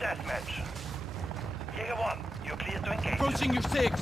deathmatch. Jaeger 1, you're clear to engage. Approaching your six.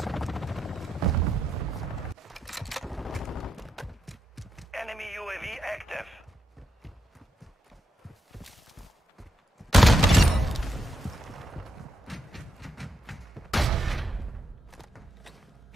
Enemy UAV active.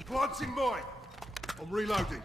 Plants in mine. I'm reloading.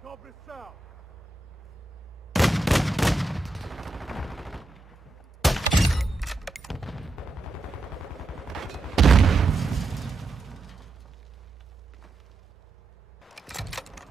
Copy south.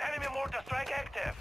Enemy mortar strike active.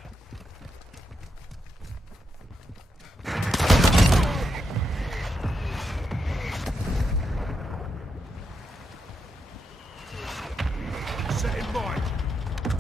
Set in mine.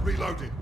Reloading.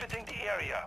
Orbiting the area.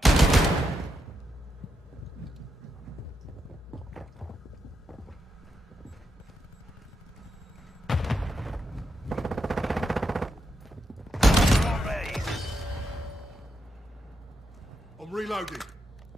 I'm reloading.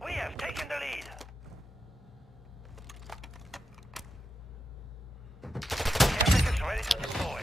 We have taken the lead. Package ready to deploy.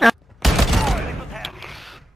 Ready to task.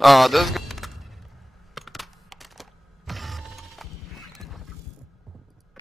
Oh, this guy.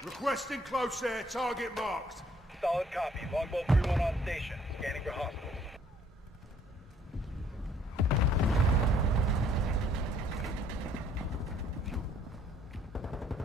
Requesting close air. Target marked. Solid copy. Longbow 3-1 on station. Scanning for hostiles.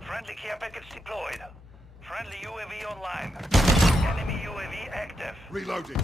Friendly care package deployed. Friendly UAV online. Enemy UAV active. Reloading.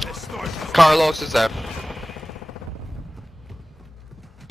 That's nice. Carlos is there.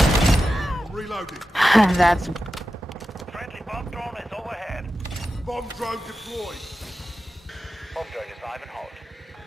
I'm reloading. That's Friendly bomb drone is overhead. Bomb drone deployed. Bomb drone is live and hot.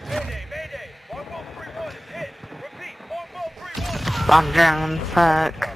Mayday, mayday! Longbow 3-1 is hit! Repeat, Longbow 3-1! bomb drone. Fuck.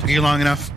Took you long enough.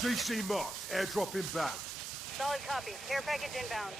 CC marked. Airdrop inbound. Solid copy. Care package inbound.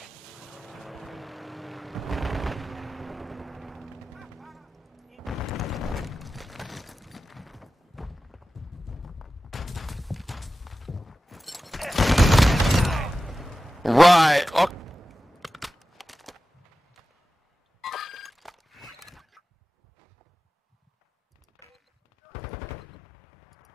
Right.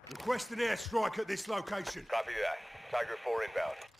Request an airstrike at this location. Copy that. Tiger 4 inbound.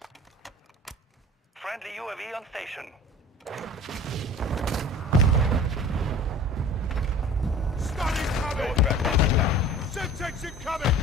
Friendly UAV on station. Stun incoming. Semtex incoming.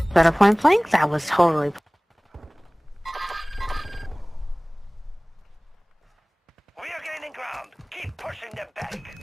Is that point blank? That was totally. We are gaining ground. Keep pushing them back.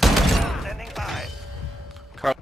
Standing by. Car-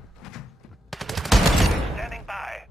Standing by.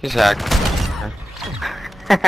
he's hacked.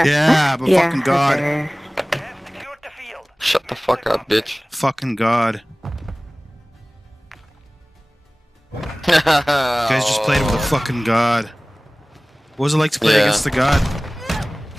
Yeah, but yeah, fucking god. sure. We have secured the field. Shut the fuck up, bitch. Fucking god. Guys just played with a fucking god. What was it like to play Yeah. against the god?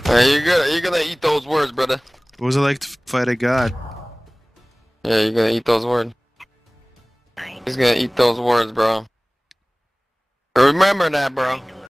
Hey, you're gonna you're gonna eat those words, brother. What was it like to fight a god? Yeah, you're gonna eat those words. He's gonna eat those words, bro. Remember that, bro.